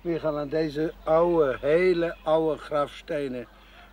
We gaan aan deze oude, hele oude grafstenen.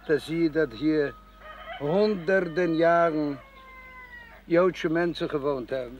Dan zie je dat hier honderden jaren Joodse mensen gewoond hebben.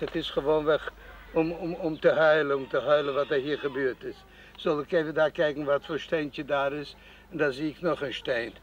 Het is gewoon weg om, om, om te huilen, om te huilen wat er hier gebeurd is. Zal ik even daar kijken wat voor steentje daar is. En dan zie ik nog een steen.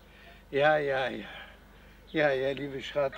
Ja, ja, ja. Ja, ja, lieve schat.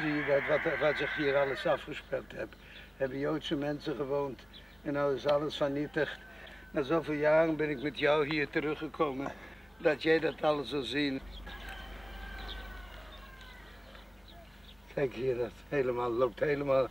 Zie je dat, wat, wat zich hier alles afgespeeld heeft. Hebben Joodse mensen gewoond. En nou is alles vernietigd. Na zoveel jaren ben ik met jou hier teruggekomen. Dat jij dat alles zal zien. Kijk hier, dat helemaal, loopt helemaal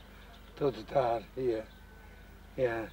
tot het haar hier. Ja.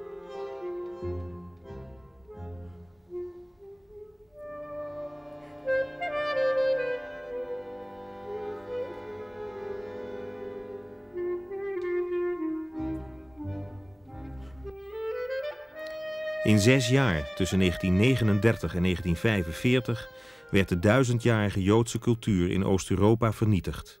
Zes jaar, tussen 1939 en 1945, werd de duizendjarige Joodse cultuur in Oost-Europa vernietigd.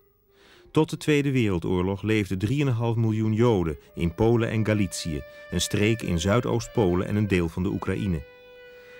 Tot de Tweede Wereldoorlog leefden 3,5 miljoen Joden in Polen en Galicië, een streek in Zuidoost-Polen en een deel van de Oekraïne.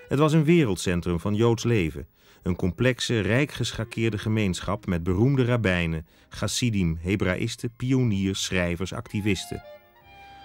Het was een wereldcentrum van Joods leven, een complexe, rijk geschakeerde gemeenschap met beroemde rabbijnen, chassidim, Hebraïsten, pioniers, schrijvers, activisten.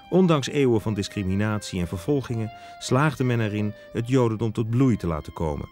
Ondanks eeuwen van discriminatie en vervolgingen slaagde men erin het Jodendom tot bloei te laten komen.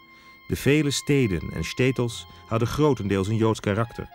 De vele steden en stetels hadden grotendeels een Joods karakter.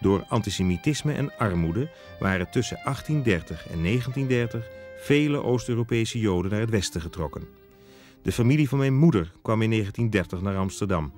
Door antisemitisme en armoede waren tussen 1830 en 1930 vele Oost-Europese Joden naar het westen getrokken. De familie van mijn moeder kwam in 1930 naar Amsterdam.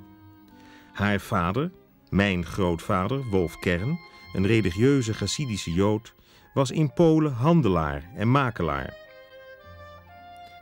Haar vader, mijn grootvader Wolf Kern, een religieuze Hasidische Jood, was in Polen handelaar en makelaar.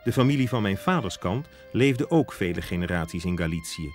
De familie van mijn vaders kant leefde ook vele generaties in Galicië,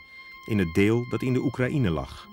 in het deel dat in de Oekraïne lag.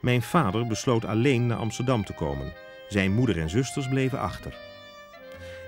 Mijn vader besloot alleen naar Amsterdam te komen. Zijn moeder en zusters bleven achter.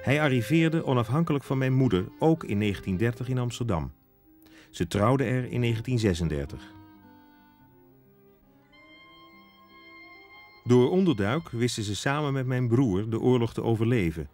Hij arriveerde onafhankelijk van mijn moeder ook in 1930 in Amsterdam. Ze trouwden er in 1936. Door onderduik wisten ze samen met mijn broer de oorlog te overleven.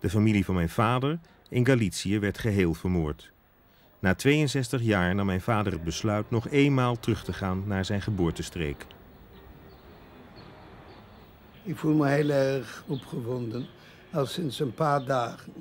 De familie van mijn vader in Galicië werd geheel vermoord. Na 62 jaar nam mijn vader het besluit nog eenmaal terug te gaan naar zijn geboortestreek. Ik voel me heel erg opgewonden, al sinds een paar dagen.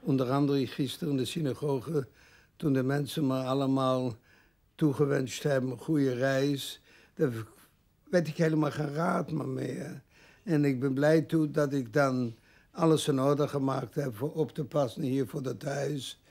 Onder andere gisteren in de synagoge, toen de mensen me allemaal toegewenst hebben, goede reis. Weet ik helemaal geen raad meer. En ik ben blij toe dat ik dan alles in orde gemaakt heb voor op te passen hier voor het huis.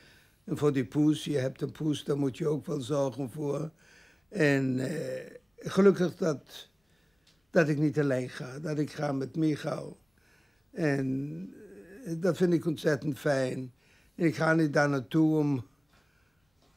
En voor die poes, je hebt een poes, daar moet je ook wel zorgen voor. En eh, gelukkig dat, dat ik niet alleen ga, dat ik ga met Michal. En eh, dat vind ik ontzettend fijn. Ik ga niet daar naartoe om,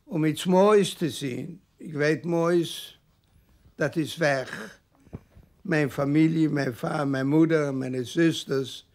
om iets moois te zien. Ik weet moois, dat is weg mijn familie, mijn vader, mijn moeder, mijn zusters.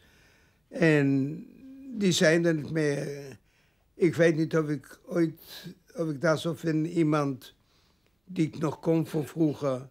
En die zijn er niet meer. Ik weet niet of ik ooit, of ik daar zo vind, iemand die ik nog kom van vroeger.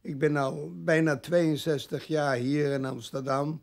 Ik ben al bijna 62 jaar hier in Amsterdam.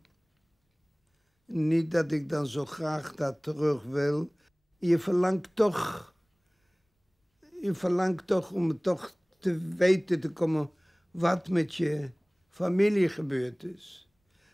Niet dat ik dan zo graag daar terug wil. Je verlangt toch, je verlangt toch om toch te weten te komen wat met je familie gebeurd is.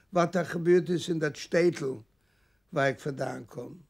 Wat er gebeurd is in dat stetel waar ik vandaan kom.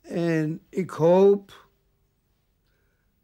En ik hoop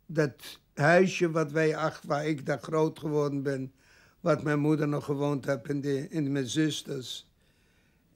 dat huisje wat wij acht, waar ik daar groot geworden ben, wat mijn moeder nog gewoond heeft in, de, in mijn zusters.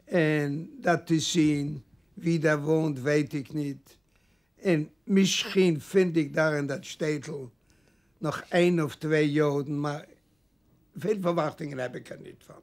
En dat te zien, wie daar woont, weet ik niet. En misschien vind ik daar in dat stetel nog één of twee Joden, maar veel verwachtingen heb ik er niet van.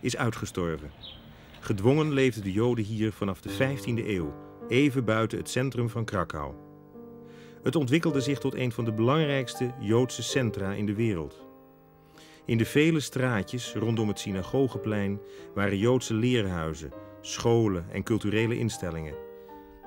is uitgestorven. Gedwongen leefden de Joden hier vanaf de 15e eeuw, even buiten het centrum van Krakau. Het ontwikkelde zich tot een van de belangrijkste Joodse centra in de wereld. In de vele straatjes rondom het synagogeplein waren Joodse leerhuizen, scholen en culturele instellingen.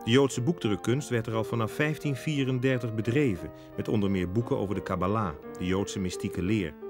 De Joodse boekdrukkunst werd er al vanaf 1534 bedreven, met onder meer boeken over de Kabbalah, de Joodse mystieke leer.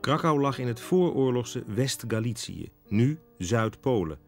Krakau lag in het vooroorlogse West-Galicië, nu Zuid-Polen.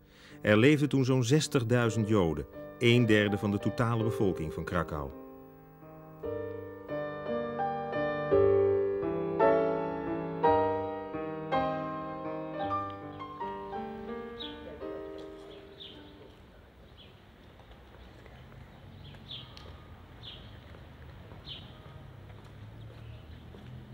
Er leefden toen zo'n 60.000 Joden, een derde van de totale bevolking van Krakau.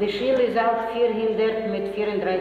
Die Schule ist auf 400 mit 34 Jahren.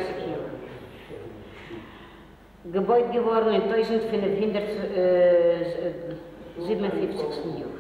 Gebäude geworden in 1557. Äh, Jahren.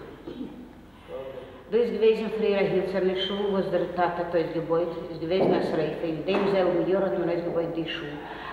Das ist gewesen für ihre Hilzerne Schuhe, wo es der Tat hat das Gebäude, ist gewesen als Reife. in dem selben Jahr hat man das Gebäude die Schuhe,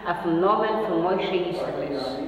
auf dem Namen von Moishe Isserles.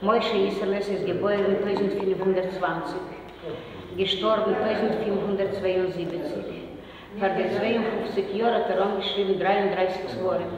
Moishe Isserles ist Gebäude in 1520, gestorben 1572. Voor de 52 jaar hat er angeschrieben 33 Wochen.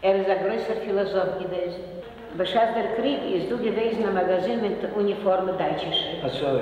Er ist ein größer Philosoph gewesen. Bescheid der Krieg ist du gewesen ein Magazin mit Uniformen Deutsche. Ach so,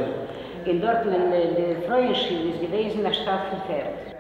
In dort in der de Freuenschule ist gewesen ein Staffelpferd.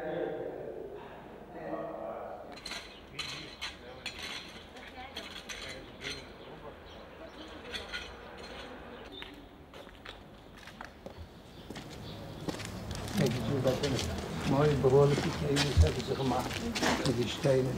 Stenen.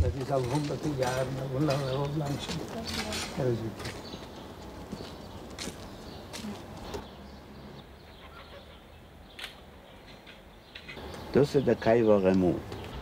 Dat is al honderden jaren, hoe lang, hoe lang zo. Dat is tussen de Kaiwa Remo.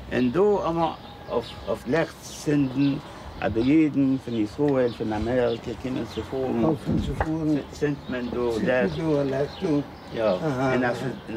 En door allemaal op, op rechts zenden, aber jeden von Israel, von Amerika, können ze voeren. Van. Zendt men door daar. Doorleg toe. Ja. En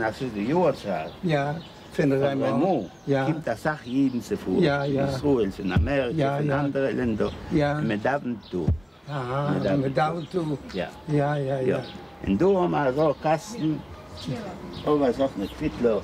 als het, de Joodzaak Ja, vinden wij Van Raymond. Ja. Gibt das auch jeden zuvor. Ja, ja. In Israel, in Amerika, ja, in ja. anderen Ländern. Ja. Mit Daventu. Aha, mit Daventu. Ja. Ja, ja, ja. Und da haben wir so Kasten, oh, aber so mit Fittler.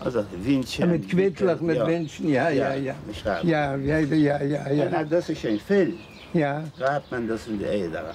Also Wünschen. Mit Quittler, mit. Wünschen, ja, ja, ja. Ja, ja, ja, ja. ja. Na, das ist ein Fell. Ja. Schreibt man das in die Äder.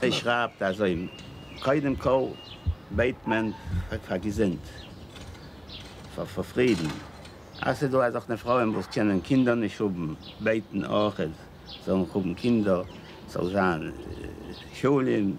Ich schreibe also im Keudenkow, Bateman, vergesinnt ver, ver Frieden. Also du hast auch eine Frau, die kennen Kinder nicht haben, beiten auch, sondern haben Kinder, so sagen, äh, Schulen.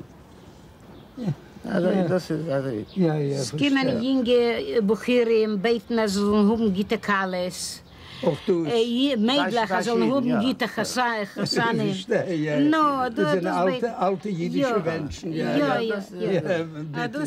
Also Ja. das ist, also, ja, ja. Es kommen junge Buchirim, beten, als sie haben Gita Kales. Auch du. Äh, Mädchen, als sie haben ja. Verstehe, ja. No, das sind alte, alte jüdische Ja. Menschen. Ja, Ja, ja, ja. Ja,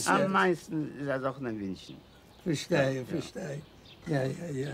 Ah, am meisten ist das auch ein Wünschen. Verstehe, verstehe. Ja, ja, ja.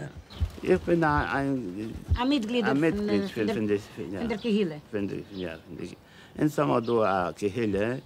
Ich bin ein, ein, Ein Mitglied ein von, Mitglied äh, von, der- von, des, ja. von der Kehille. wenn du, ja, wenn du, en sama do a kehille,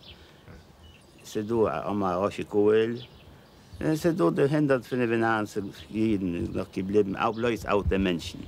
se do a ama Rosh Koel, en se von den Venanzen jeden noch geblieben, auch Leute, auch der Menschen.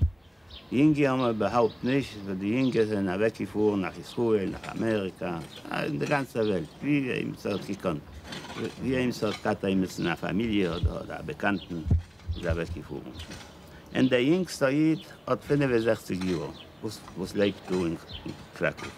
Die Inge haben wir überhaupt nicht, weil die Inge sind weggefahren nach Israel, nach Amerika, in der ganzen Welt, wie ihm so gekonnt. Wie ihm so hat er mit einer Familie oder, oder Bekannten ist er weggefahren. Und der jüngste Jid hat 65 Jahre, was, was lebt du in, in Krakow.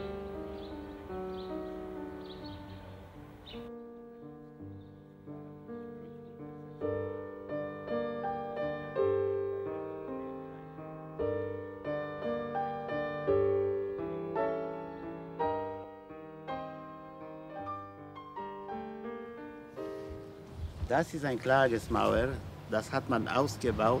Das ist ein Klagesmauer, das hat man ausgebaut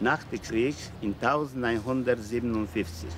nach dem Krieg in 1957.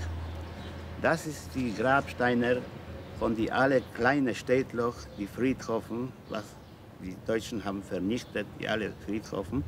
Das ist die Grabsteine von die alle kleinen Städtloch, die Friedhofen, was die Deutschen haben vernichtet, die alle Friedhofen,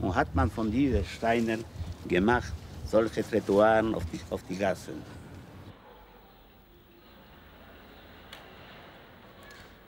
und hat man von diesen Steinen gemacht, solche Trottoiren auf die, auf die Gassen.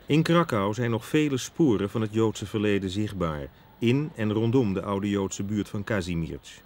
In Krakau zijn nog vele sporen van het Joodse verleden zichtbaar, in en rondom de oude Joodse buurt van Kazimierz.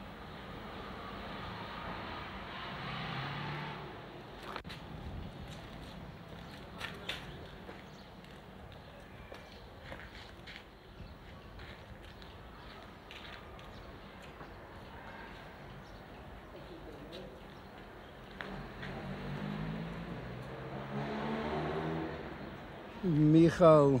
Michael,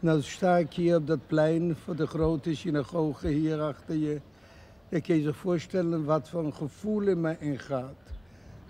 nou sta ik hier op dat plein voor de grote synagoge hier achter je. Ik kan je zich voorstellen wat voor een gevoel in me ingaat.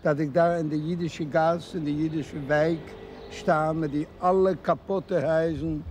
Dat ik daar in de Jiddische gas, in de Jiddische wijk sta met die alle kapotte huizen.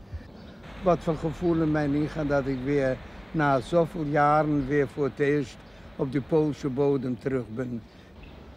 Wat voor gevoel in mij ingaat dat ik weer na zoveel jaren weer voor het eerst op de Poolse bodem terug ben.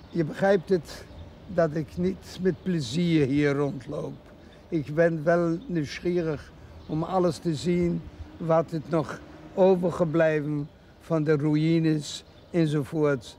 Je begrijpt het dat ik niet met plezier hier rondloop. Ik ben wel nieuwsgierig om alles te zien wat het nog overgebleven van de ruïnes enzovoort.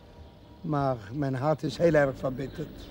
Maar mijn hart is heel erg verbitterd.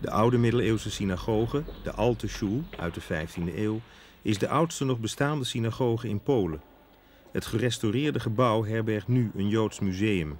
De oude middeleeuwse synagoge, de Alte Schul uit de 15e eeuw, is de oudste nog bestaande synagoge in Polen. Het gerestaureerde gebouw herbergt nu een Joods museum.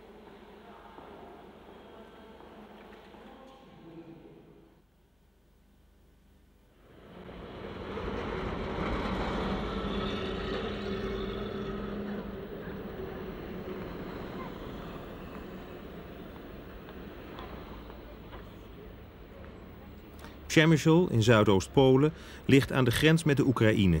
Przemysl in Zuidoost-Polen ligt aan de grens met de Oekraïne.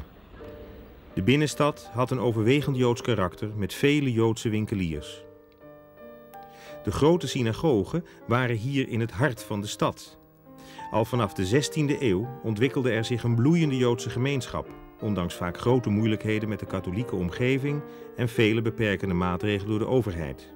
De binnenstad had een overwegend Joods karakter met vele Joodse winkeliers. De grote synagogen waren hier in het hart van de stad. Al vanaf de 16e eeuw ontwikkelde er zich een bloeiende Joodse gemeenschap, ondanks vaak grote moeilijkheden met de katholieke omgeving en vele beperkende maatregelen door de overheid.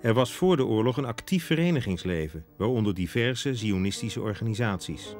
Er was voor de oorlog een actief verenigingsleven, waaronder diverse zionistische organisaties.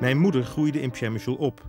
Mijn moeder groeide in Przemysl op.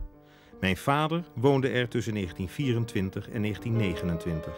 Mijn vader woonde er tussen 1924 en 1929.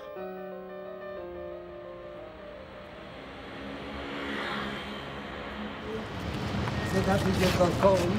Dit had ik het balkon.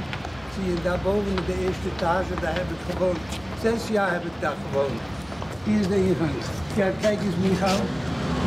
Zie je daarboven de eerste etage, daar heb ik gewoond. Zes jaar heb ik daar gewoond. Hier is de ingang. Ja, kijk eens Michal.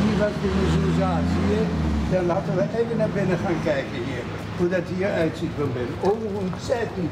Hier was de mezuzah, zie je? Dan laten we even naar binnen gaan kijken hier. Hoe dat hier uitziet van binnen. Oh, ontzettend,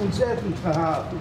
ontzettend verhavend.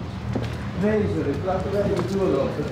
Wezenlijk, laten we even doorlopen.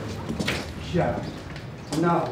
Tja, nou,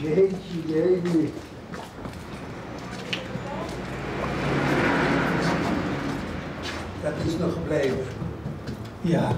jeetje, jeetje. Dat is nog gebleven. Ja,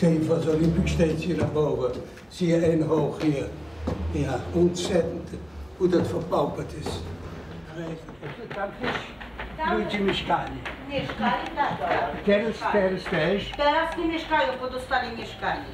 je voor, zo liep ik steeds hier naar boven. Zie je één hoog hier. Ja, ontzettend hoe dat verpauperd is. Ludzie mieszkali. Mieszkali, tak. Teraz, teraz też. Teraz nie mieszkają, bo dostali mieszkanie.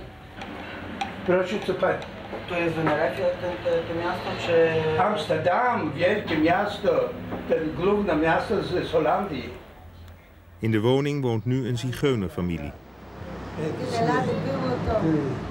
Proszę co pan. To jest w Teneryfie to, to, to miasto, czy... Amsterdam, wielkie miasto. Het główne miasto z Holandii. In de woning woont nu een zigeunerfamilie.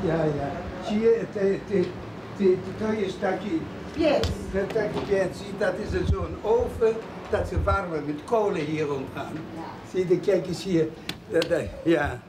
Ja, ja. Zie je, het, het, het, het, to jest taki, Pies. dat taki piec i dat is zo'n oven dat ze warmen met kolen hier omgaan. Zie je, kijk eens hier. Dat, dat, ja.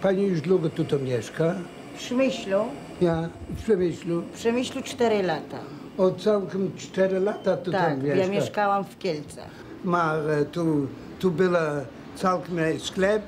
Pani już długo tutaj mieszka? W Przemyślu. Ja, w Przemyślu. W Przemyślu 4 lata. Od całkiem 4 lata tutaj Tak, mieszka. ja mieszkałam w Kielcach. Maar uh, toen, toen była całkiem sklep,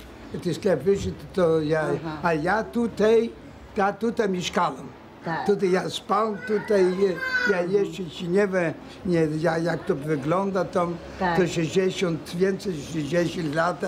is sklep wyższy, to ja, Aha. a ja tutaj, ja tutaj mieszkałem. Tak. Tutaj ja spał, tutaj je- ja jeszcze się nie wiem, nie, ja, jak to wygląda tam, Tak. to 60, więcej niż 60 lat.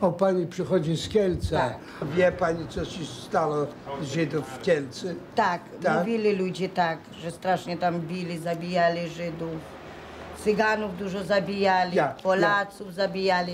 O pani przychodzi z Kielca. Tak. Wie pani, co się stało z Żydów w Kielce? Tak, Tak? mówili ludzie tak, że strasznie tam bili, zabijali Żydów. Cyganów dużo zabijali, Ja, Polaków zabijali.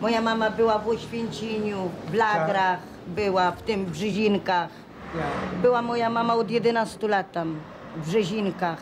Moja mama była w Oświęcimiu, w Lagrach, była w tym Brzezinkach. Była moja mama od 11 lat tam, w Brzezinkach.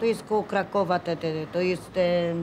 To jest koło Krakowa, te, te, to jest, e,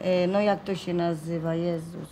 e, no jak to się nazywa, Jezus.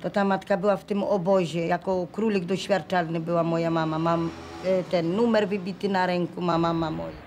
To ta matka była w tym obozie, jako królik doświadczalny była moja mama. Mam e, ten numer wybity na ręku, ma mama moja.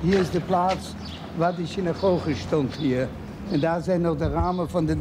Hier is de plaats waar de synagoge stond hier. En daar zijn nog de ramen van de,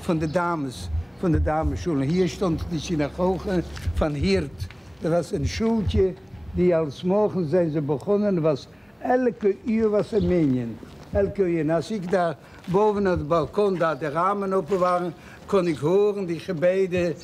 van de dames, van de damesschool. Hier stond de synagoge van Hiert. Dat was een schooltje die als morgen zijn ze begonnen. Er was, elke uur was er minjen. Elke uur. En als ik daar boven het balkon daar de ramen open waren, kon ik horen die gebeden,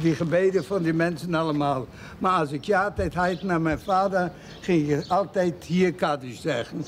die gebeden van die mensen allemaal. Maar als ik ja tijd had naar mijn vader, ging ik altijd hier Kaddish zeggen.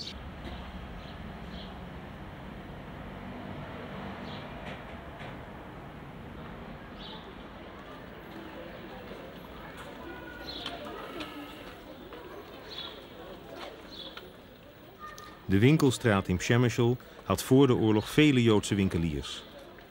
De winkelstraat in Przemysl had voor de oorlog vele Joodse winkeliers.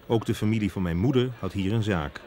Ook de familie van mijn moeder had hier een zaak.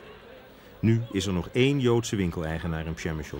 Nu is er nog één Joodse winkeleigenaar in Przemysl.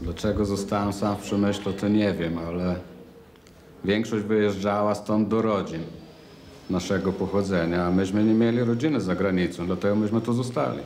Dlaczego zostałem sam w Przemyślu, to nie wiem, ale większość wyjeżdżała stąd do rodzin naszego pochodzenia, a myśmy nie mieli rodziny za granicą, dlatego myśmy tu zostali.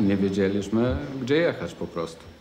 Nie wiedzieliśmy, gdzie jechać po prostu.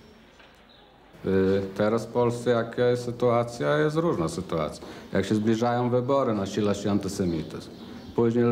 Y, Teraz w Polsce jaka jest sytuacja? Jest różna sytuacja. Jak się zbliżają wybory, nasila się antysemityzm. Później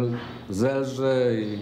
zelży i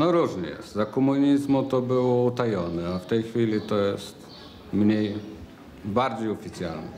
no różnie jest. Za komunizmu to było utajone, a w tej chwili to jest mniej, bardziej oficjalne.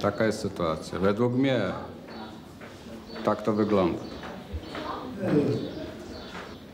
Taka jest sytuacja. Według mnie tak to wygląda.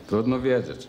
Trudno wiedzieć.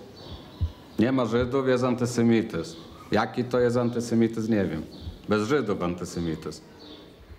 Nie ma Żydów, jest antysemityzm. Jaki to jest antysemityzm, nie wiem. Bez Żydów antysemityzm.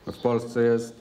W Polsce jest,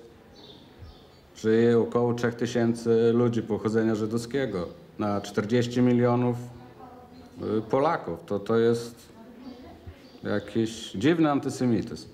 żyje około 3000 ludzi pochodzenia żydowskiego na 40 milionów y, Polaków. To, to jest jakiś dziwny antysemityzm.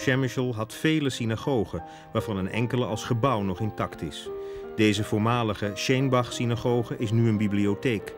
Przemysl had vele synagogen, waarvan een enkele als gebouw nog intact is. Deze voormalige Scheenbach-synagoge is nu een bibliotheek.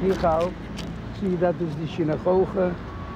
Michael, zie je dat is de synagoge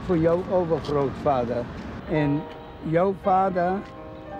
voor jouw overgrootvader. En jouw vader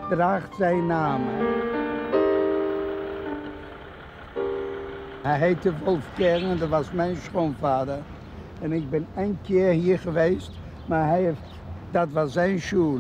draagt zijn naam. Hij heette Wolf Kern, dat was mijn schoonvader. En ik ben één keer hier geweest, maar hij heeft, dat was zijn school.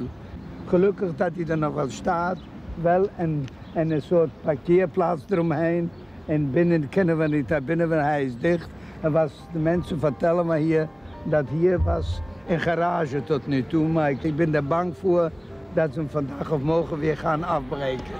Gelukkig dat hij er nog wel staat, wel en, en een soort parkeerplaats eromheen. En binnen kennen we niet, daar binnen we, hij is dicht. En was, de mensen vertellen me hier dat hier was een garage tot nu toe. Maar ik, ik ben er bang voor dat ze hem vandaag of morgen weer gaan afbreken.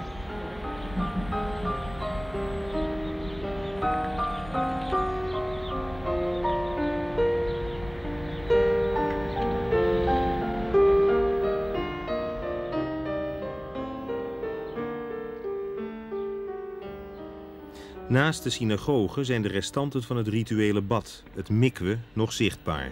Naast de synagoge zijn de restanten van het rituele bad, het mikwe, nog zichtbaar.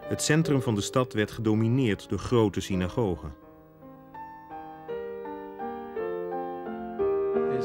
Het centrum van de stad werd gedomineerd door grote synagogen.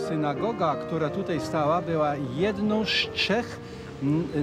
Synagoga, która tutaj stała, była jedną z trzech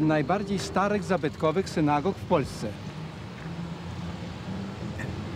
najbardziej starych zabytkowych synagog w Polsce.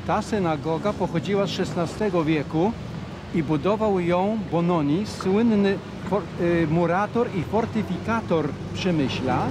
Ta synagoga pochodziła z XVI wieku i budował ją Bononi, słynny y, murator i fortyfikator Przemyśla.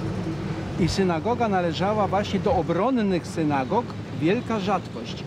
I synagoga należała właśnie do obronnych synagog, wielka rzadkość.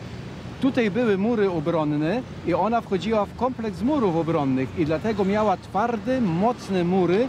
Tutaj były mury obronne i ona wchodziła w kompleks murów obronnych i dlatego miała twarde, mocne mury,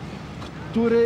które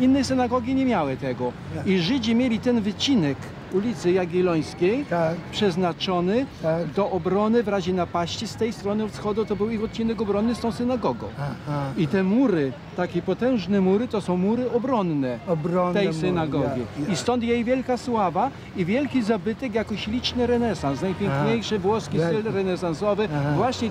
inne synagogi nie miały tego. I Żydzi mieli ten wycinek ulicy Jagiellońskiej Tak, przeznaczony tak. do obrony w razie napaści. Z tej strony od wschodu to był ich odcinek obronny z tą synagogą. Aha. I te mury, takie potężne mury, to są mury obronne Obronne tej mury, synagogi. ja, ja. I stąd jej wielka sława i wielki zabytek jako śliczny renesans. Najpiękniejszy włoski Ja. styl renesansowy Aha. właśnie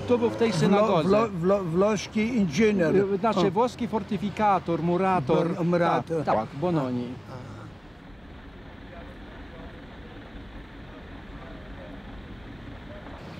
tu był w tej Wlo, synagodze. wlo, wlo, włoski inżynier. Znaczy O, włoski fortyfikator, murator. Murator. Tak, tak, Bononi.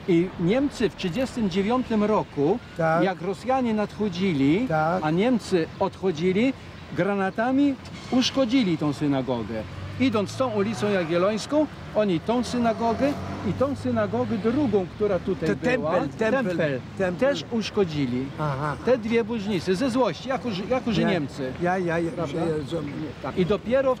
I Niemcy w 1939 roku, Tak. jak Rosjanie nadchodzili, Tak. a Niemcy odchodzili, granatami uszkodzili tą synagogę. Idąc tą ulicą Jagiellońską, oni tą synagogę i tą synagogę drugą, która tutaj To była, tempel, tempel, tempel. też uszkodzili. Aha. Te dwie burznicy ze złości, jako, jako że Ja- Niemcy. Ja, ja, ja, Prawda? ja rozumiem. I dopiero w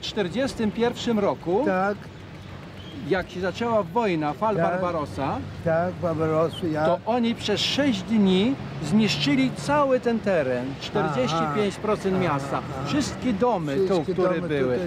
1941 roku, Tak, jak się zaczęła wojna Fal Tak. Barbarossa, tak, ja. to oni przez 6 dni zniszczyli cały ten teren, 45% Aha, miasta, wszystkie domy, tu, które domy były,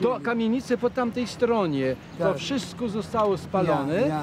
do kamienicy po tamtej stronie, to Tak. wszystko zostało spalone Ja, ja.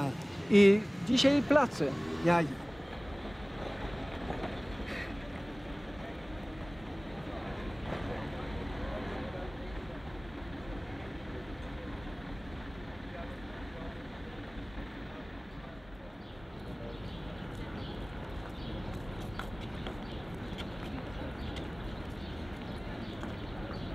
i dzisiaj place.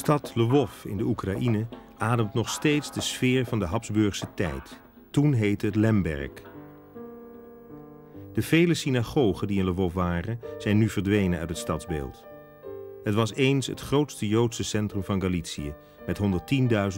Stad Lwów in de Oekraïne ademt nog steeds de sfeer van de Habsburgse tijd. Toen heette het Lemberg. De vele synagogen die in Lwów waren, zijn nu verdwenen uit het stadsbeeld. Het was eens het grootste Joodse centrum van Galicië, met 110.000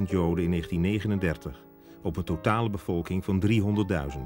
Joden in 1939, op een totale bevolking van 300.000.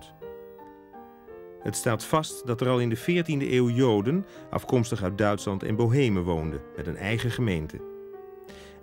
Het staat vast dat er al in de 14e eeuw Joden, afkomstig uit Duitsland en Bohemen, woonden, met een eigen gemeente.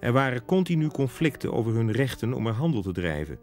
Er waren continu conflicten over hun rechten om er handel te drijven.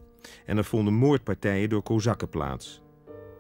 En er vonden moordpartijen door Kozakken plaats.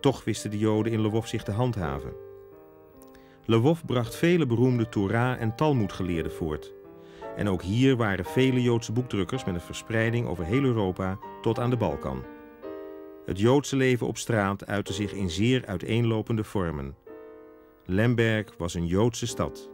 Toch wisten de Joden in Lwów zich te handhaven. Lwów bracht vele beroemde Torah- en Talmudgeleerden voort. En ook hier waren vele Joodse boekdrukkers met een verspreiding over heel Europa tot aan de Balkan. Het Joodse leven op straat uitte zich in zeer uiteenlopende vormen. Lemberg was een Joodse stad.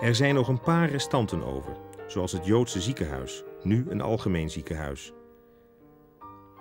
Er zijn nog een paar restanten over, zoals het Joodse ziekenhuis, nu een algemeen ziekenhuis.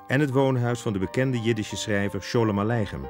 En het woonhuis van de bekende Jiddische schrijver Sholem Aleichem,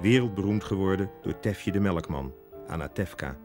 wereldberoemd geworden door Tefje de Melkman, Anatefka.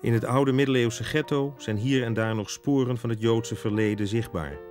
In het oude middeleeuwse ghetto zijn hier en daar nog sporen van het Joodse verleden zichtbaar.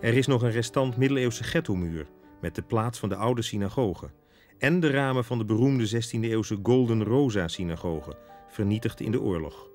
Er is nog een restant middeleeuwse ghettomuur met de plaats van de oude synagoge en de ramen van de beroemde 16e-eeuwse Golden Rosa synagoge, vernietigd in de oorlog.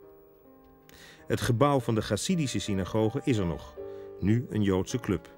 Het gebouw van de Chassidische synagoge is er nog, nu een Joodse club.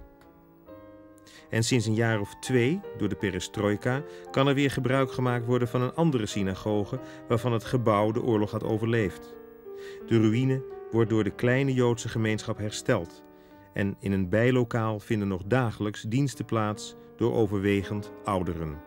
En sinds een jaar of twee, door de perestroika, kan er weer gebruik gemaakt worden van een andere synagoge waarvan het gebouw de oorlog had overleefd. De ruïne wordt door de kleine Joodse gemeenschap hersteld. En in een bijlokaal vinden nog dagelijks diensten plaats door overwegend ouderen.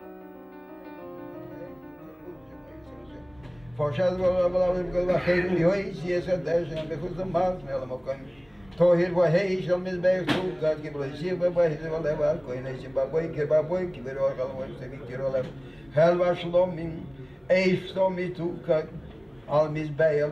Al mis bay al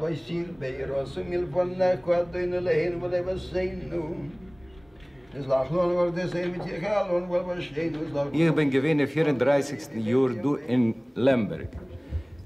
na ko do in le hin wa ba sein nu Ich bin gewesen im 34. Jahr du in Lemberg.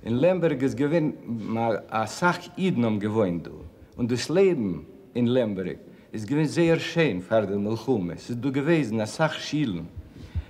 In Lemberg ist gewesen mal a Sach Idnom gewohnt du. Und das Leben in Lemberg ist gewesen sehr schön für den Melchume. Es ist du gewesen a Sach Schielen.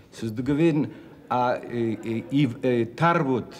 Es ist du gewesen a äh, äh, äh, Tarbut,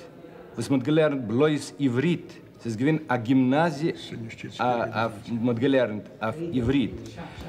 was man gelernt, bloß Ivrit. Es ist gewesen a Gymnasie, a, a, man gelernt auf Ivrit.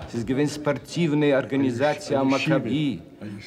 Es ist gewesen sportivne Organisation am Maccabi.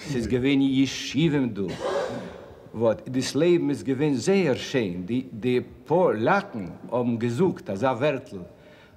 Es ist gewesen Yeshivim du. Вот. Das Leben ist gewesen sehr schön. Die, die Polaken haben gesucht, als ein Wörtel,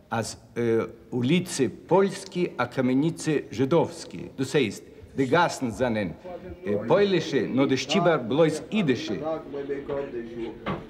als äh, Ulice Polski, a Kamienice Żydowski. Das heißt, די גאסן זענען. פוילישע נו די שטיבער בלויז אידישע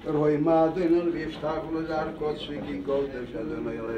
רוי מאדן אל ווי שטאַק מיר דאר קוצ ווי גאלד זענען אלע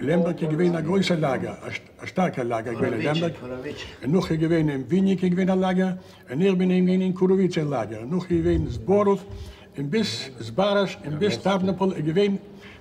למבק געווען אַ גרויסע לאגער אַ שטאַרקע לאגער געווען למבק נוך געווען אין וויניק געווען אַ לאגער אין ניר בינען אין אין קורוויצע לאגער נוך ביס זבארש אין ביס טאַבנפול געווען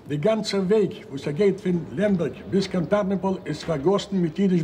די ganze וועג וואס ער גייט פון למבק ביס קאנטאַבנפול איז פארגאָסטן מיט די דיש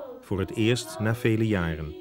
voor het eerst na vele jaren.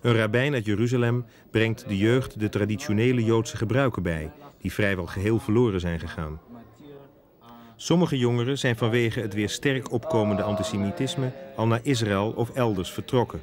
Een rabbijn uit Jeruzalem brengt de jeugd de traditionele Joodse gebruiken bij, die vrijwel geheel verloren zijn gegaan. Sommige jongeren zijn vanwege het weer sterk opkomende antisemitisme al naar Israël of elders vertrokken.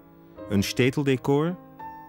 Een steteldecor,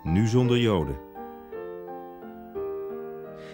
nu zonder Joden.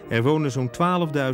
Er woonden zo'n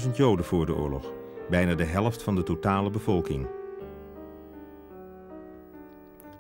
12.000 Joden voor de oorlog, bijna de helft van de totale bevolking.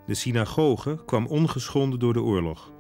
De synagoge kwam ongeschonden door de oorlog.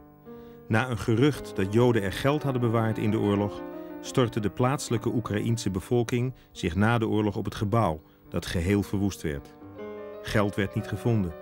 Na een gerucht dat Joden er geld hadden bewaard in de oorlog, stortte de plaatselijke Oekraïense bevolking zich na de oorlog op het gebouw, dat geheel verwoest werd. Geld werd niet gevonden.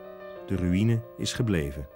De ruïne is gebleven.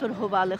Торгували.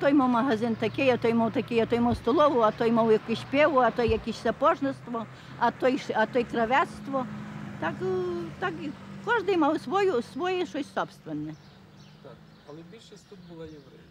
Той мав магазин такий, а той мав такий, а той мав столову, а той мав якусь пиво, а той якесь сапожництво, а той, а той кравецтво. Так, е, так кожен мав свою, своє щось собственне. Так, але більшість тут була євреї.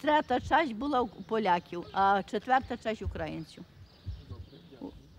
Третя часть була у поляків, а четверта часть українців.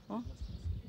О,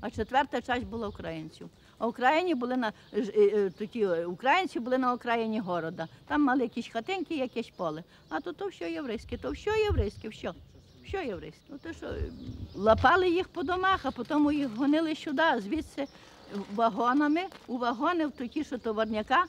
А четверта часть була українців. А Україні були на ж- е, е, тоді е, українці були на окраїні города. Там мали якісь хатинки, якесь поле. А то то все єврейське, то все єврейське, все. Що єврейське? Ну то що е, лапали їх по домах, а потім їх гонили сюди, звідси вагонами, у вагони в тоді, що товарняка,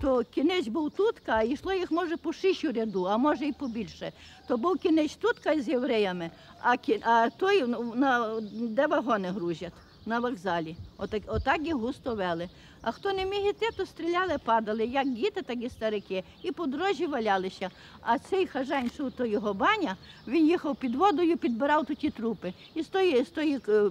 то кінець був тутка, а йшло їх може по шість ряду, а може і побільше. То був кінець тутка з євреями, а, кі- а той ну, на, де вагони грузять? На вокзалі. Отак, отак їх густо вели. А хто не міг іти, то стріляли, падали, як діти, так і старики, і по дрожжі валялися. А цей хазяїн, що то його баня, він їхав під водою, підбирав ті трупи. І з тої, з тої е,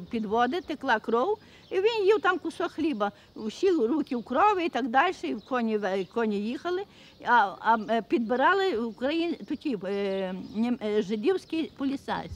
підводи текла кров, і він їв там кусок хліба. Усі руки в крові і так далі, і коні, коні їхали, а, а е, підбирали Україн, тоді, е, жидівський поліцай.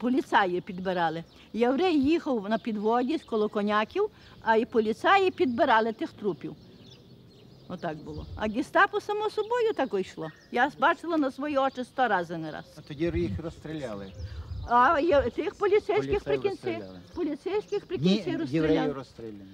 Поліцаї підбирали. Єврей їхав на підводі з коло коняків, а і поліцаї підбирали тих трупів. Отак було. А гестапо само собою так йшло. Я бачила на свої очі сто разів не раз. А тоді їх розстріляли. А є- тих поліцейських Поліцаїв при кінці, розстріляли. поліцейських при Ні, кінці євреїв розстріляли.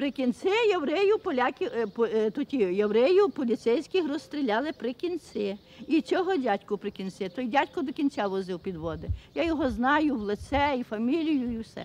При кінці євреїв, поляки, е, е, тоді євреїв поліцейських розстріляли при кінці. І цього дядьку при кінці. Той дядько до кінця возив підводи. Я його знаю в лице, і фамілію, і все.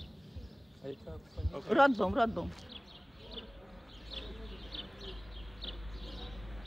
Родбом, родбом.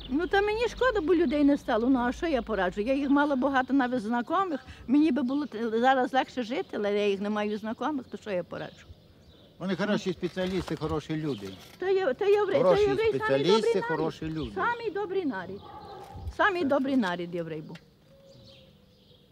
Ну та мені шкода, бо людей не стало. Ну а що я пораджу? Я їх мала багато навіть знайомих. Мені би було зараз легше жити, але я їх не маю знайомих, то що я пораджу? Вони хороші спеціалісти, хороші люди. Та є, та єврей, та Хороші єврей спеціалісти, добрий нарід. хороші люди. Самий добрий нарід. Самий добрий нарід єврей був.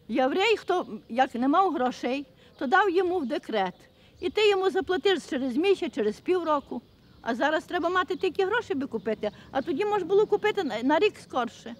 Єврей, хто як не мав грошей, то дав йому в декрет. І ти йому заплатиш через місяць, через півроку. А зараз треба мати тільки гроші би купити, а тоді можна було купити на, на рік скорше.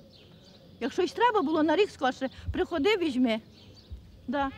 Якщо й треба було на рік скорше, приходи, візьми. Да.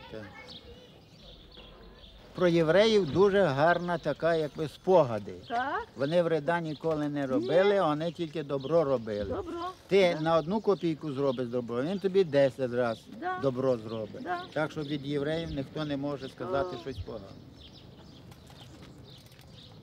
Про євреїв дуже гарна така, якби спогади. Так, Вони вреда ніколи не робили, а вони тільки добро робили. добро. Ти на одну копійку зробиш добро, він тобі 10 разів Да. добро зробить. Да. Так що від євреїв ніхто не може сказати щось погане.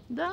Да.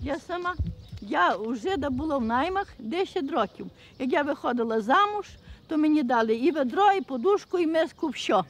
Я сама. Я вже була в наймах 10 років. Як я виходила замуж, то мені дали і ведро, і подушку, і миску, що.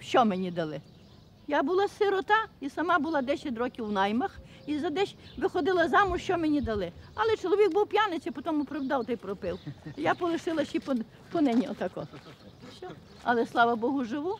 Що мені дали? Я була сирота і сама була 10 років в наймах, і за 10 виходила замуж, що мені дали. Але чоловік був п'яниця, потім оправдав та пропив. Я полишила ще по, понині отако. Все. Але слава Богу, живу.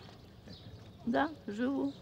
Да, живу.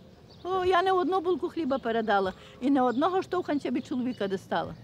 О, я не одну булку хліба передала і не одного штовханця від чоловіка дістала.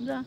Да.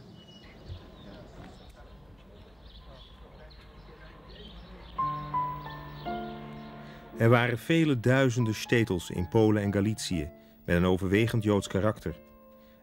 Er waren vele duizenden stetels in Polen en Galicië met een overwegend Joods karakter.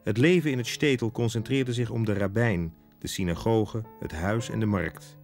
Het leven in het stetel concentreerde zich om de rabbijn, de synagoge, het huis en de markt.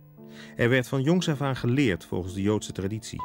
Er werd van jongs af aan geleerd volgens de Joodse traditie.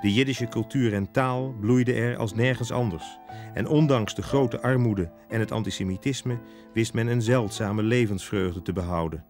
De Jiddische cultuur en taal bloeide er als nergens anders. En ondanks de grote armoede en het antisemitisme wist men een zeldzame levensvreugde te behouden.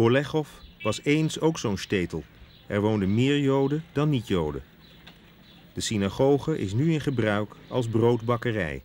Bolechov was eens ook zo'n stetel. Er woonden meer Joden dan niet-Joden. De synagoge is nu in gebruik als broodbakkerij.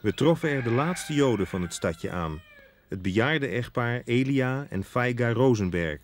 We troffen er de laatste Joden van het stadje aan. Het bejaarde echtpaar Elia en Faiga Rosenberg.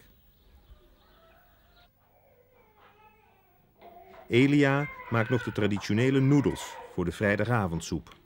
Elia maakt nog de traditionele noedels voor de vrijdagavondsoep.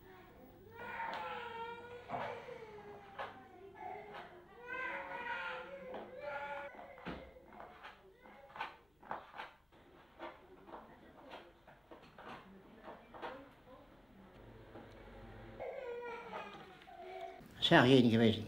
Sargeden geweest.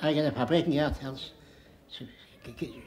Eigen fabrieken gehad, als.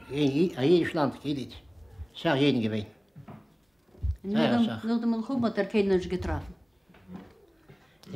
In ieder land, geht dit. Sargeden geweest. Nur, dem Hummer der kennen nicht getroffen.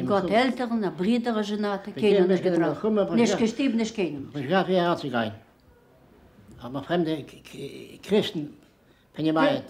Gott Eltern, eine Brüder, Genate, kennen nicht getroffen. Nicht gestorben, nicht kennen. Ich gab hier hat sich ein. Aber fremde Christen, wenn ihr meint,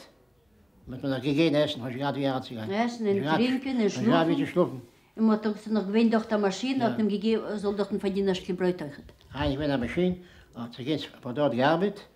mit man gegeben essen, ich gerade hat sich ein. Essen und trinken und Ich gerade wie schlafen. schlafen. Und man hat noch gewinnt durch die Maschine, hat ihm gegeben, er soll doch ein verdienen, ein Bräut euch. Ein, ich bin an der Maschine, und sie geht von dort gearbeitet,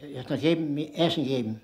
ich hat noch geben, mir Essen geben.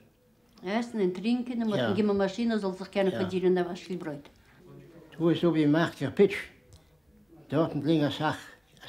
Essen und trinken, und man Ja. eine Maschine soll sich keiner Ja. verdienen, ein Bräut. Du ist so wie macht ihr Pitch. Dort ein Blinger Sach,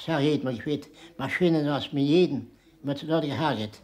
Sach jeden, man ich Maschinen was mit jeden, mit dort gehaget.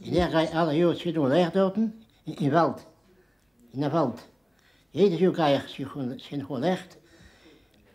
In der Reihe alle Jahre sind nur leer dort, in, in Wald. In der Wald. Jedes Jahr ga ich sind gewoon echt.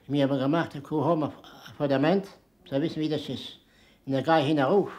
Wir haben gemacht, ich komme auf Fundament, so wissen wie das ist. In der Reihe hinauf,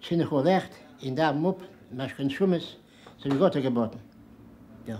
sind gewoon echt, in der Mupp, was kein Schummes, sind Gott geboten. Ja.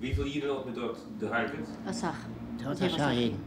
Wie viel Jiden hat man dort geheiratet? Asach. Dort Asach Jäden.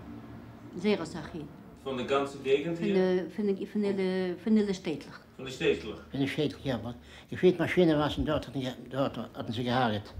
Sehr Asach Jäden. Von der ganzen Gegend hier? Von der, von der, von der, Städtlich. Von der Städtlich? Von der Städtlich, ja. Aber die viele Maschinen waren dort, hatten, dort hatten sie geheiratet.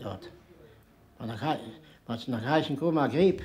Dort. Und da was sie nach Reisen kommen, grieb,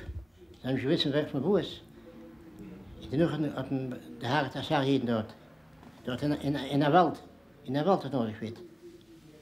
dann müssen sie wissen, wer von wo ist. Die Nuchen hatten geheiratet Asach Jäden dort. Dort in, in, in der Wald. in der Welt nodig wird.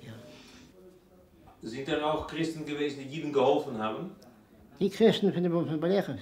Ja. Sind er auch Christen gewesen, die Jiden geholfen haben? Die Christen von den Bund Belegen.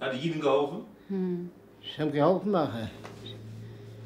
Haben die Jiden geholfen? Hm. Ze hebben geholfen, maar.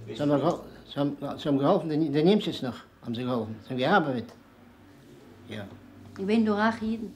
Ze hebben, geholfen, de, de neemt het nog. Hebben ze geholfen. Ze hebben gearbeitet. Ja. Ik ben door acht Jiden.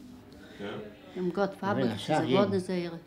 Ja. Um Gott, Vater, ze worden zeuren.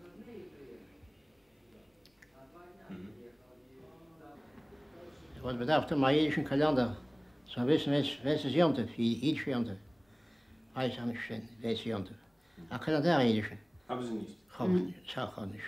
Was bedarf der majeischen Kalender? zo wissen we welke jonte, iedere jonte. Hij zou niet zijn, deze jonte. Een kalender Jiddische. Haben sie nicht. Gewoon, zou gewoon niet.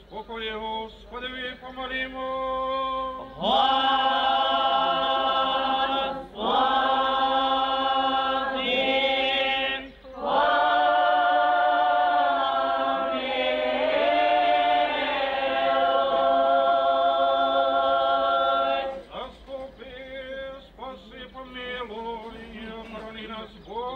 Спокої, Господи, помолімо. Заступи,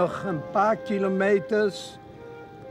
Nog een paar kilometers,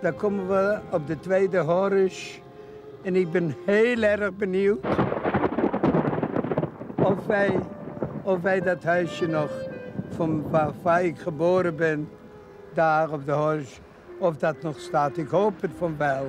dan komen we op de tweede Horisch. En ik ben heel erg benieuwd of wij, of wij dat huisje nog, van waar, ik geboren ben, daar op de Horisch, of dat nog staat. Ik hoop het van wel.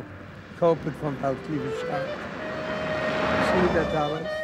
Ik hoop het van wel, lieve schat. Zie je dat alles?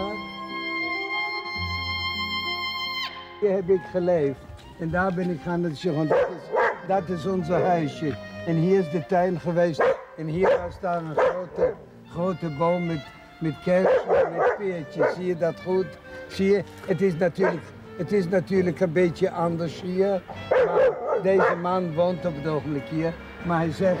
Geleefd en daar ben ik gaan zeggen, dat is, dat is onze huisje. En hier is de tuin geweest en hier was daar een grote, grote boom met, met kersen en met peertjes. Zie je dat goed? Zie je? Het is natuurlijk, Het is natuurlijk een beetje anders hier. Maar deze man woont op het ogenblik hier. Maar hij zegt,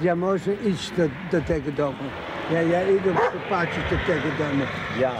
ja, może iets te, te tegendomen. Ja, ja, ieder een paardje te tegendomen. Ja.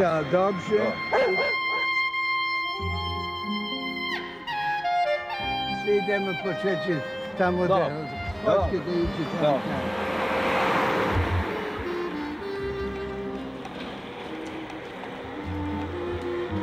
Da... Da. Hoćete ići tamo.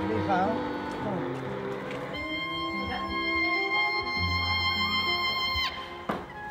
Michał?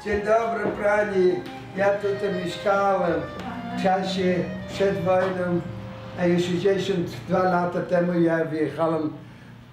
Dzień dobry pani. Ja tutaj mieszkałem w czasie przed wojną, a już 62 lata temu ja wyjechałem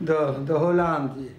do, do Holandii.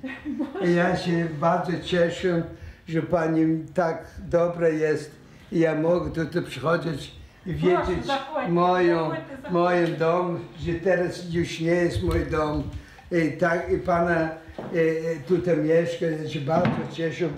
I ja się bardzo cieszę, że pani tak dobra jest i ja mogę tutaj przychodzić i wiedzieć zachodźcie, moją, zachodźcie, zachodźcie. moją dom, że teraz już nie jest mój dom. I tak i pana e, e, tutaj mieszka, ja się bardzo cieszę,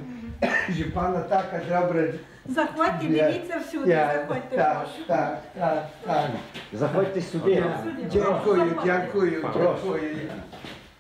że pana taka dobra Заходьте, Ja. дивіться всюди, Ja, заходьте. tak, прошу. tak, tak, tak. Заходьте сюди. Ja, Dziękuję, Zachodźcie.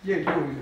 dziękuję,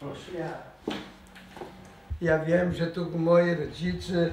Proszę. Ja. Ja wiem, że tu moi rodzice,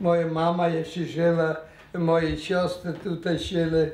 moja mama jeszcze żyła, moje siostry tutaj żyły.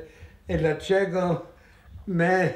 I dlaczego my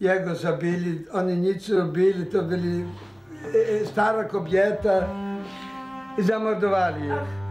jego zabili, oni nic robili, to byli e, e, stara kobieta i zamordowali ich.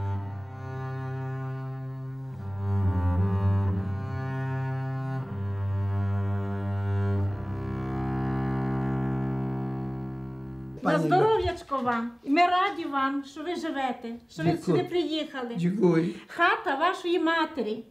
На Пані здоров'ячко вам. І Ми раді вам, що ви живете, що ви Дякую. сюди приїхали. Дякую. Хата вашої матері.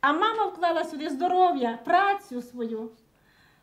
А мама вклала сюди здоров'я, працю свою,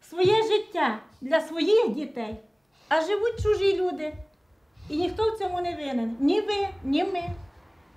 своє життя для своїх дітей. А живуть чужі люди. І ніхто в цьому не винен. Ні ви, ні ми.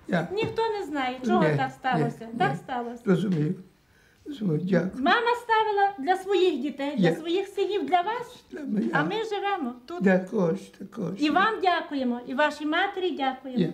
Я Ніхто не знає, чого Ні, так сталося. ні, так ні. сталося. розумію. Дякую. Мама ставила для своїх дітей, для Є. своїх синів, для вас. мене. А ми живемо тут. Також, також. І вам дякуємо, і вашій матері дякуємо. Я,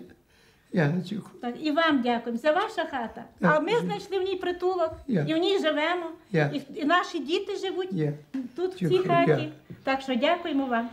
я дякую. Так, і вам дякуємо. Це ваша хата. Так. А ми знайшли в ній притулок, Я. і в ній живемо. Я. І, і наші діти живуть Я. тут, в цій Дякую, хаті. я. Так що дякуємо вам.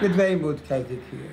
Met weemoed kijk ik hier.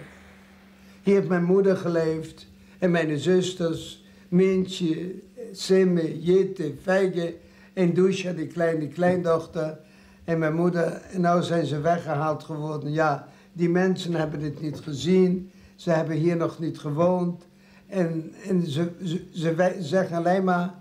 Hier heeft mijn moeder geleefd en mijn zusters, Mintje, Simme, Jitte, Feige en Dusha, die kleine kleindochter. En mijn moeder, en nou zijn ze weggehaald geworden. Ja, die mensen hebben het niet gezien. Ze hebben hier nog niet gewoond. En, en ze, ze, ze zeggen alleen maar,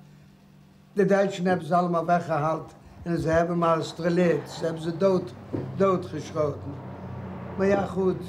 de Duitsers hebben ze allemaal weggehaald. En ze hebben maar gestreleerd. Ze hebben ze dood, doodgeschoten. Maar ja, goed.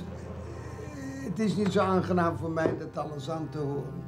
Het is niet zo aangenaam voor mij dat alles aan te horen.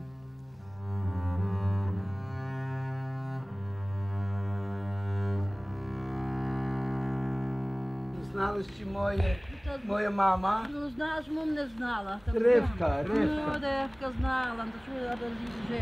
Dus nou znaleźć je mooie, mooie mama. No znasz, mam nie znała. Rywka, Rywka. No is znała, to szły od żyli.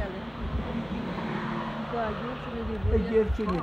Tak, een Dziewczyny.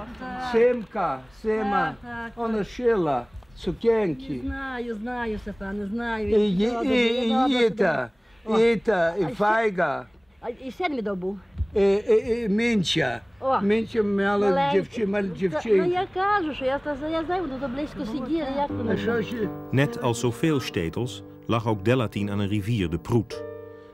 Semka, Sema, ona szyla Так, так, вона шила сукенки. Знаю, знаю, Степане, знаю. І, і, і, і Іта, О. Іта, і А ще- Файга, А, І син віддав був. і, і, і Мінча. О. Мінча мала Маленький. дівчи, мала Ну дівчинку. я кажу, що я, та- я знаю, воно то близько сиділи, як А воно. що ж? Net als zoveel stetels lag ook Delatien aan een rivier, de Proet,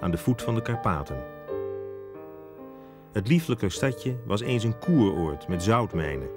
aan de voet van de Karpaten. Het lieflijke stadje was eens een koeroord met zoutmijnen.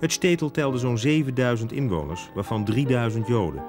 Het stetel telde zo'n 7000 inwoners, waarvan 3000 Joden.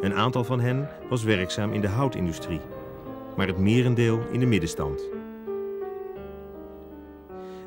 Een aantal van hen was werkzaam in de houtindustrie, maar het merendeel in de middenstand.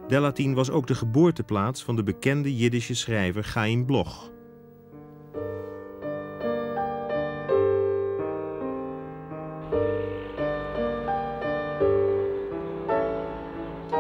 Delatien was ook de geboorteplaats van de bekende Jiddische schrijver Chaim Bloch.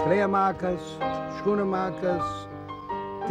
Kleermakers, schoenenmakers,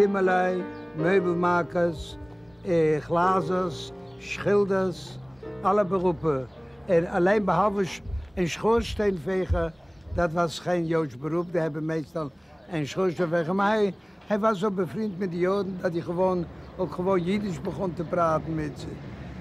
timmerlui, meubelmakers, eh, glazers, schilders, alle beroepen. En alleen behalve een schoorsteenveger, dat was geen Joods beroep. Die hebben meestal een schoorsteenveger. Maar hij, hij was zo bevriend met de Joden dat hij gewoon, ook gewoon Jiddisch begon te praten met ze.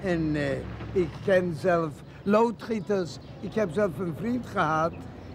En eh, ik ken zelf loodgieters. Ik heb zelf een vriend gehad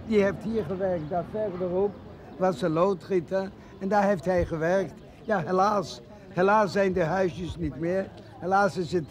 die heeft hier gewerkt. Daar verderop was een loodgieter en daar heeft hij gewerkt. Ja, helaas. Helaas zijn de huisjes niet meer. Helaas is het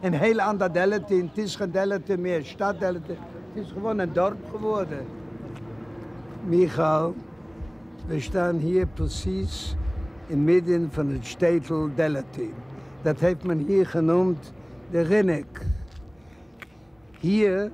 een heel ander Delta. Het is geen meer, stad. Het is gewoon een dorp geworden. Michael, we staan hier precies in midden van het stetel Delta. Dat heeft men hier genoemd de Rinnik. Hier,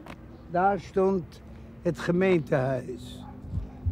daar stond het gemeentehuis.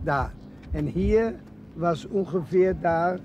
Daar. En hier was ongeveer daar,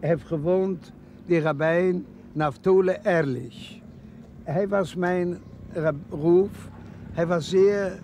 heeft gewoond de rabbijn Naftole Erlich. Hij was mijn roef. Hij was zeer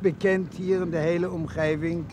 bekend hier in de hele omgeving.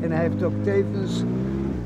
En hij heeft ook tevens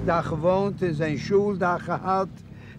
daar gewoond en zijn school daar gehad.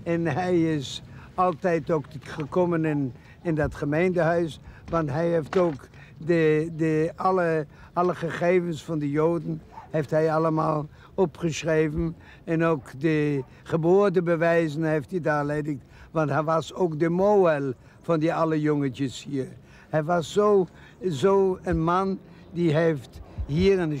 En hij is altijd ook gekomen in, in dat gemeentehuis. Want hij heeft ook de, de, alle, alle gegevens van de Joden heeft hij allemaal opgeschreven. En ook de geboortebewijzen heeft hij daar ledig. Want hij was ook de moel van die alle jongetjes hier. Hij was zo, zo een man die heeft hier in de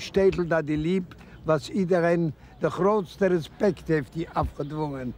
stetel dat hij liep, was iedereen de grootste respect heeft hij afgedwongen.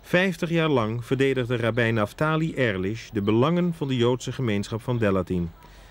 Vijftig jaar lang verdedigde rabbijn Naftali Erlich de belangen van de Joodse gemeenschap van Delatin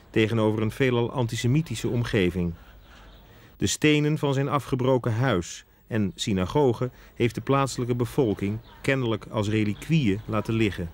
tegenover een veelal antisemitische omgeving. De stenen van zijn afgebroken huis en synagoge heeft de plaatselijke bevolking kennelijk als reliquieën laten liggen.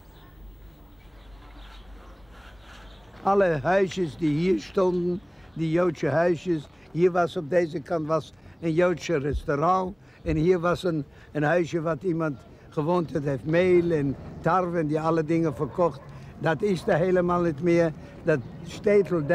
Alle huisjes die hier stonden, die Joodse huisjes, hier was op deze kant was een Joodse restaurant en hier was een, een huisje wat iemand gewoond heeft meel en tarwe en die alle dingen verkocht. Dat is er helemaal niet meer. Dat stetel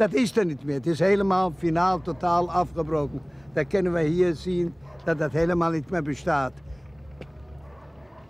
dat is er niet meer. Het is helemaal finaal totaal afgebroken. Daar kunnen we hier zien dat dat helemaal niet meer bestaat.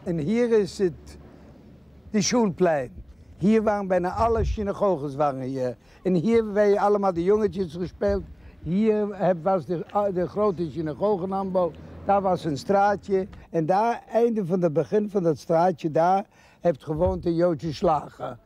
En hier is het, de Schulplein. Hier waren bijna alle synagoges waren. En hier wij allemaal de jongetjes gespeeld. Hier was de, de grote synagogenaanbouw. Daar was een straatje. En daar, einde van het begin van dat straatje, daar heeft gewoond de Joodse slager.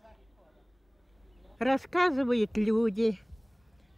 Рассказывают люди,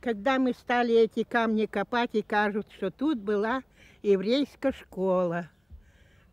когда мы стали эти камни копать и кажут, что тут была еврейская школа.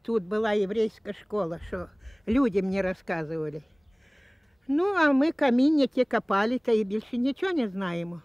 Тут была еврейская школа, что люди мне рассказывали. Ну, а мы камни те копали-то и больше ничего не знаем.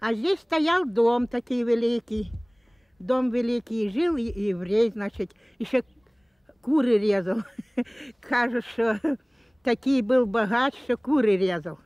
А здесь стоял дом такой великий. Дом великий, жил еврей, значит, еще куры резал. Кажут, что такий был богач, что куры резал.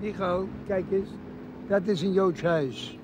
Michael, kijk eens, dat is een Joods huis.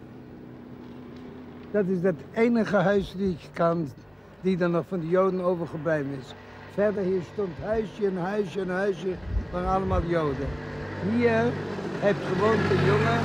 Dat is het enige huis die ik kan, die er nog van de Joden overgebleven is. Verder hier stond huisje, een huisje, een huisje, waren allemaal Joden. Hier heeft gewoond een jongen,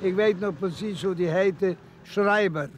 ik weet nog precies hoe die heette, Schreiber.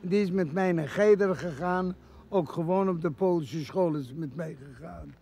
Die is met mij naar Geder gegaan, ook gewoon op de Poolse school is met mij gegaan.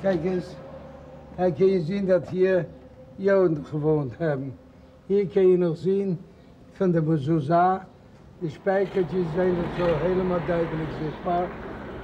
Kijk eens, hier kun je zien dat hier Joden gewoond hebben. Hier kun je nog zien van de mezuzah. De spijkertjes zijn er zo helemaal duidelijk zichtbaar.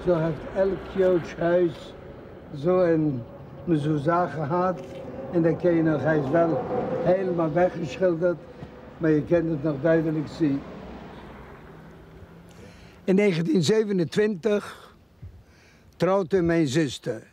Zo heeft elk Joods huis zo een mezuzah gehad. En dan kun je nog, is wel helemaal weggeschilderd, maar je kunt het nog duidelijk zien. In 1927 trouwde mijn zuster.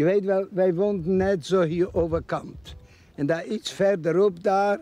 Je weet wel, wij woonden net zo hier overkant. En daar iets verderop daar,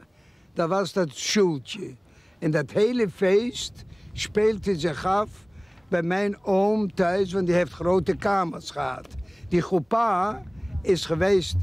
daar was dat schooltje. En dat hele feest speelde zich af bij mijn oom thuis, want die heeft grote kamers gehad. Die groepa is geweest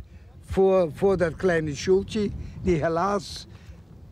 voor, voor dat kleine schooltje, die helaas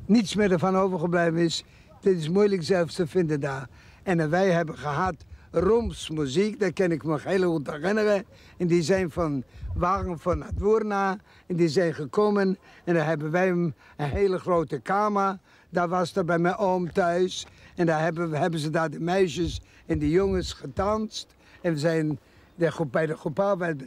niets meer ervan overgebleven is. Dit is moeilijk zelfs te vinden daar. En wij hebben gehad Roms muziek, daar kan ik me heel goed herinneren. En die zijn van, waren van Adwoerna en die zijn gekomen. En daar hebben wij een, hele grote kamer. Daar was er bij mijn oom thuis. En daar hebben, hebben ze daar de meisjes en de jongens gedanst. En we zijn de, bij de groepa, bij het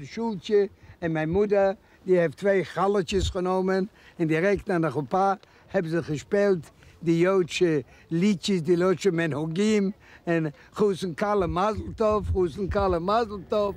schooltje. En mijn moeder, die heeft twee galletjes genomen. En direct naar de groepa hebben ze gespeeld die Joodse liedjes, die Joodse menhogim. En Goesen Kalle Mazeltov, Goesen Kalle Mazeltov.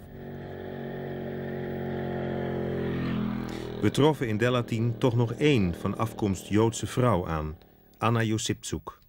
We troffen in Delatin toch nog één van afkomst Joodse vrouw aan, Anna Josipczuk.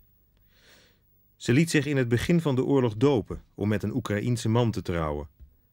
Ze liet zich in het begin van de oorlog dopen om met een Oekraïense man te trouwen.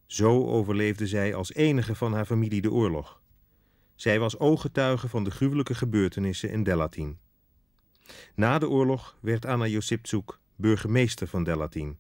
Zo overleefde zij als enige van haar familie de oorlog. Zij was ooggetuige van de gruwelijke gebeurtenissen in Delatin. Na de oorlog werd Anna Josipczuk burgemeester van Delatin.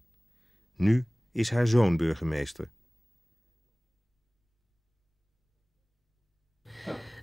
Nu is haar zoon burgemeester.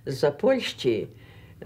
За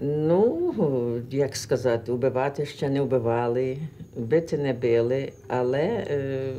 ну, як сказати, убивати ще не вбивали, бити не били, але е,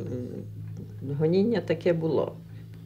гоніння таке було.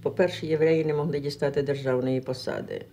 По-перше, євреї не могли дістати державної посади,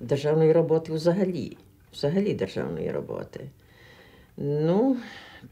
державної роботи взагалі, взагалі державної роботи. Ну,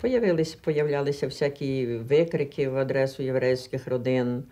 появились, появлялися всякі викрики в адресу єврейських родин.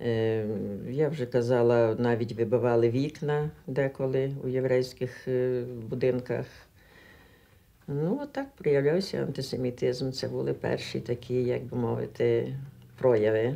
Е, Я вже казала, навіть вибивали вікна деколи у єврейських е, будинках. Ну, отак проявлявся антисемітизм. Це були перші такі, як би мовити, прояви.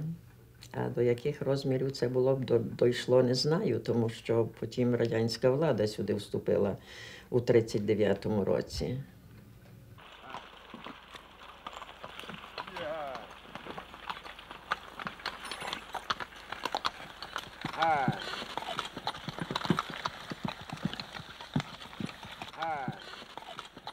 А до яких розмірів це було б дійшло, не знаю, тому що потім радянська влада сюди вступила у 39-му році.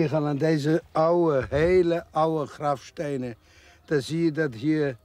We gaan aan deze oude, hele oude grafstenen. Dan zie je dat hier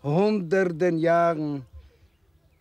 honderden jaren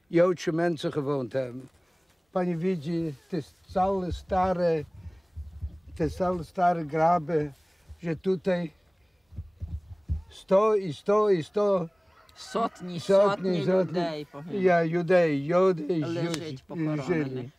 Joodse mensen gewoond hebben. Panie widzi, het is całe stare, het is całe stare graben, że tutaj sto i sto i sto Сотні, сотні людей погинули. Ja, Judei, Jody Лежить похоронених.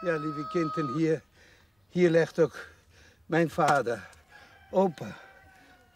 Ja, lieve kinderen, hier, hier ligt ook mijn vader. Opa.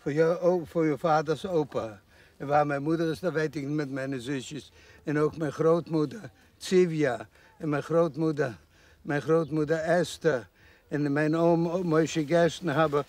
Voor, jou, o- voor je vaders opa. En waar mijn moeder is, dat weet ik met mijn zusjes. En ook mijn grootmoeder, Tsivia. En mijn grootmoeder, mijn grootmoeder Esther. En mijn oom, oom Moisje Gersten hebben.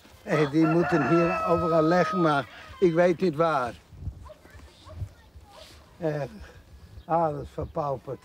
die moeten hier overal leggen, maar ik weet niet waar. Erg. Alles verpauperd.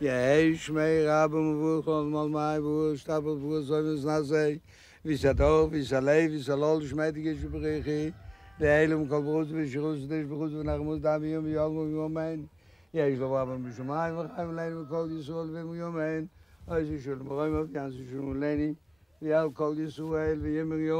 Ja, ich mei rabem vuch und mal mei vuch stab vuch so wirs nazei. Wie sa do, wie sa lei, wie sa lol schmeide ge brige. Der heilem kabrot mit jrus des brot und nach mus da bi um jo go go mein. Ja, ich war beim zum mei, wir gaim lei mit kol die mein. Als ich soll mei mit ganz ich soll lei. Wir au kol die so heil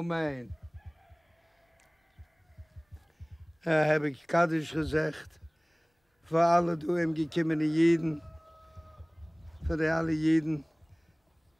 mein. Äh hab ich kadisch gesagt. Vor alle du im gekimmene jeden. Voor de alle Jiden.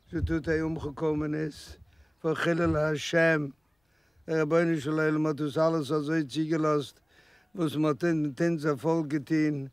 Zo tot hij omgekomen is. Voor Gilel Hashem. De Rabbeinu Shalom hat uns alles so zugelost. Was man in unser Volk getan.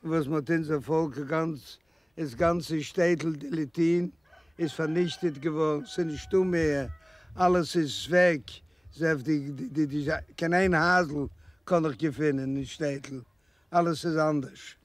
Was man unser Volk ganz, das ganze Städtel Deletin ist vernichtet geworden. Sind nicht du mehr. Alles ist weg. Selbst die, die, die, die, kein ein Hasel kann ich gewinnen in Städtel. Alles ist anders.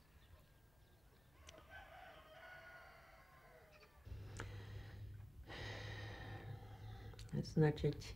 Значить,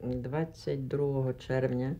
22 червня,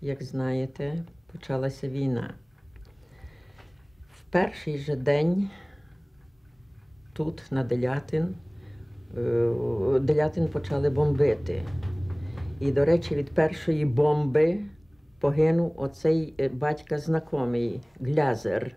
як знаєте, почалася війна. В перший же день тут, на Делятин, е, Делятин почали бомбити. І, до речі, від першої бомби погинув оцей е, батька знакомий Глязер.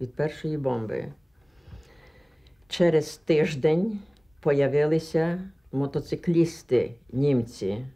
Від першої бомби. Через тиждень появилися мотоциклісти німці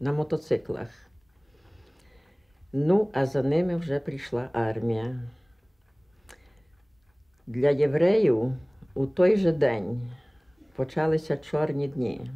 на мотоциклах. Ну, а за ними вже прийшла армія. Для євреїв у той же день почалися чорні дні.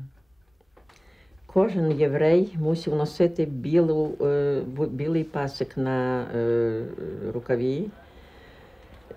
Кожен єврей мусив носити білу, е, білий пасик на е, рукаві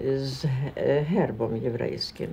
з е, гербом єврейським,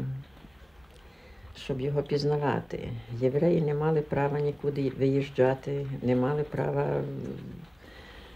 щоб його пізнавати. Євреї не мали права нікуди виїжджати, не мали права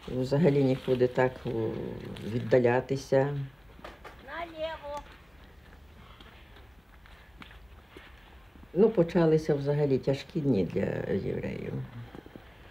взагалі нікуди так віддалятися. Ну, почалися взагалі тяжкі дні для євреїв.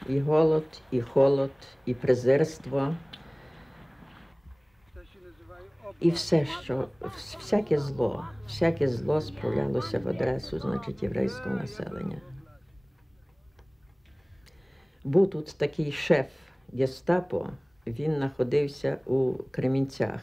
І голод, і холод, і презирство. І все, що всяке зло, всяке зло справлялося в адресу, значить, єврейського населення. Був тут такий шеф гестапо, він знаходився у Кремінцях.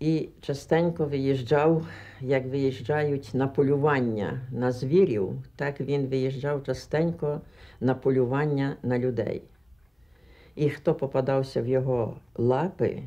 І частенько виїжджав, як виїжджають на полювання на звірів, так він виїжджав частенько на полювання на людей. І хто попадався в його лапи,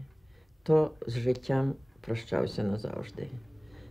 то з життям прощався назавжди.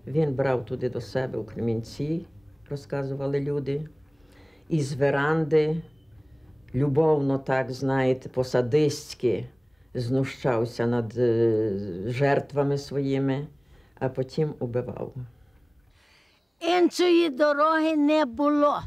Він брав туди до себе у Кремінці, розказували люди, і з веранди, любовно, так знаєте, по-садистськи знущався над е, жертвами своїми, а потім убивав. Іншої дороги не було,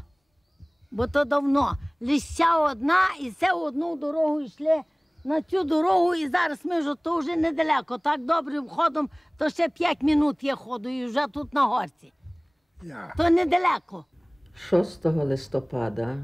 бо то давно. Лися одна і це одну дорогу йшли на цю дорогу, і зараз ми ж то вже недалеко. Так добрим ходом, то ще 5 минут є ходу, і вже тут на горці. То недалеко. 6 листопада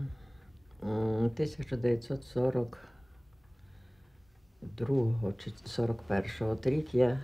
1942 чи 41 от рік я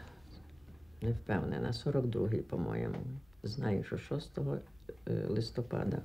не впевнена, 42-й, по-моєму. Знаю, що 6 е, листопада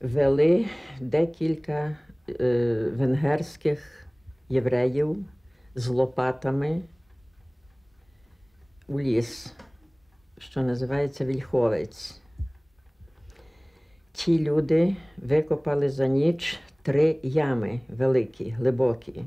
вели декілька венгерських євреїв з лопатами у ліс, що називається Вільховець. Ті люди викопали за ніч три ями великі, глибокі.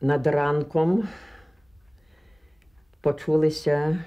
Над ранком почулися,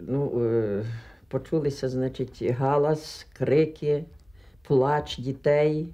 ну, е, почулися, значить, галас, крики, плач дітей.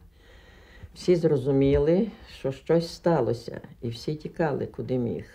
Всі зрозуміли, що щось сталося, і всі тікали, куди міг.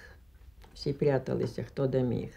Всі пряталися, хто де міг.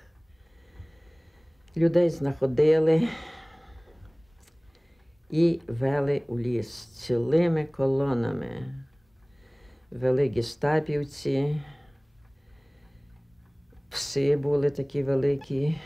Людей знаходили і вели у ліс цілими колонами. Вели гестапівці, пси були такі великі.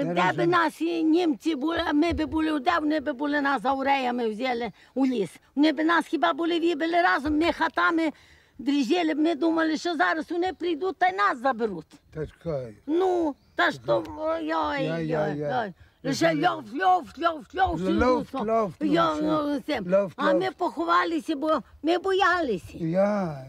Де б нас і німці були, ми б були, де вони би були нас ауреями взяли у ліс. Вони б нас хіба були вибили разом, ми хатами дріжели б, ми думали, що зараз вони прийдуть та й нас заберуть. Та чекай. Ну, та ж то, ой-ой, Я-я-я. ой-ой. Лише льов, льов, льов, льов, Льов, льов, льов, льов, льов, льов, А ми поховалися, бо ми боялися. Я,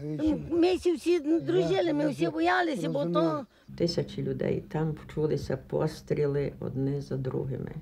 Ми всі всі дружили, ми всі боялися, бо то... Тисячі людей. Там почулися постріли одне за другими.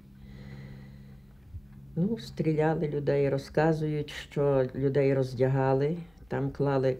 Ну, стріляли людей, розказують, що людей роздягали, там клали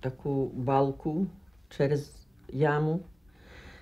таку балку через яму,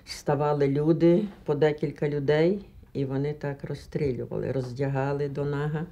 ставали люди, по декілька людей, і вони так розстрілювали, роздягали до нага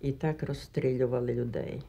і так розстрілювали людей.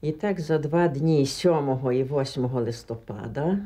І так за два дні 7 і 8 листопада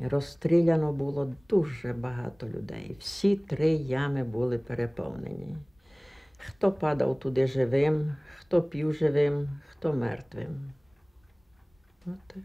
розстріляно було дуже багато людей. Всі три ями були переповнені. Хто падав туди живим, хто пів живим, хто мертвим. Отак.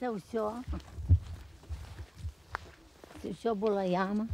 Це все. Це все була яма.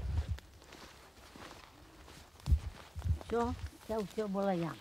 Все, це все була яма.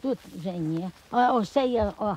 Тут вже ні. А ось це є, о,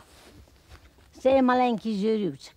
це є маленький жирючок.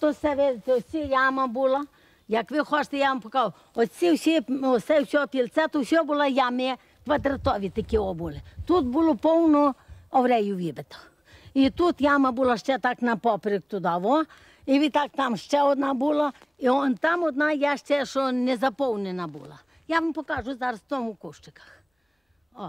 То ви- то ці яма була. Як ви хочете, я вам покажу. Оці всі, оце все пільце, то все було ями квадратові такі о були. Тут було повно овреїв вибито. І тут яма була ще так на поперек туди, во. І відтак там ще одна була, і он там одна є ще, що не заповнена була. Я вам покажу зараз в тому кущиках. О,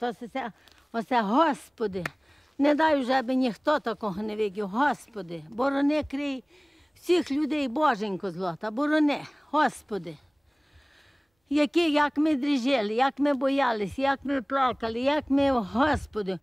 то це, це, оце, господи, Не дай вже аби ніхто такого не видів. Господи, борони крий всіх людей, Боженько злота, борони, Господи. Які, як ми дріжили, як ми боялися, як ми плакали, як ми, Господи.